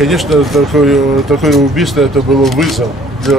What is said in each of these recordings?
конечно, такое, такое убийство это было вызов для,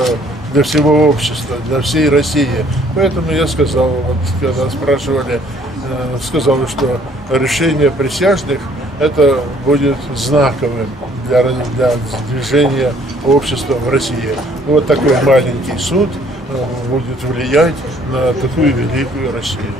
для всего общества, для всей России. Поэтому я сказал, вот когда спрашивали, э, сказал, что решение присяжных это будет знаковым для, для движения общества в России. Вот такой маленький суд э, будет влиять на такую великую Россию.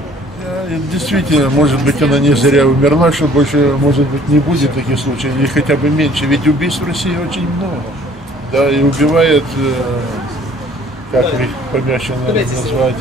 Действительно, может быть, она не зря умерла, что больше, может быть, не будет таких случаев, или хотя бы меньше. Ведь убийств в России очень много. Да, и убивает, э, как их помягче назвать,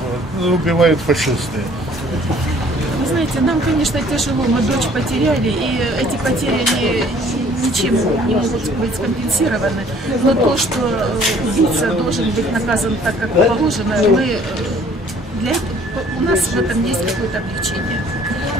вот, ну, убивают фашисты. Вы знаете, нам, конечно, тяжело. Мы дочь потеряли, и эти потери ничем не могут быть скомпенсированы. Но то, что э, убийца должен быть наказан так, как положено, мы э, для этого, у нас в этом есть какое-то облегчение.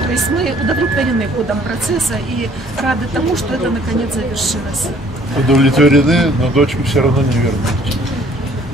То есть мы удовлетворены ходом процесса и рады тому, что это наконец завершилось. Удовлетворены, но дочку все равно не вернуть.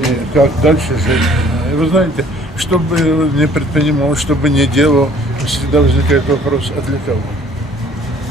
И как дальше жить? Вы знаете, что бы не предпринимал, что бы не делал, всегда возникает вопрос, а для кого?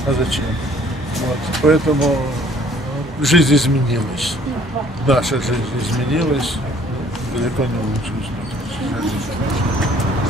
А зачем? Вот. Поэтому жизнь изменилась. Наша жизнь изменилась далеко не сторону.